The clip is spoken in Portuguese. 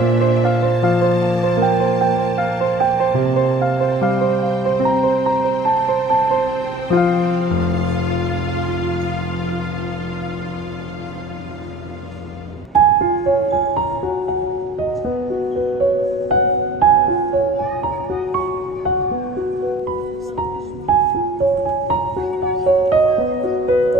Música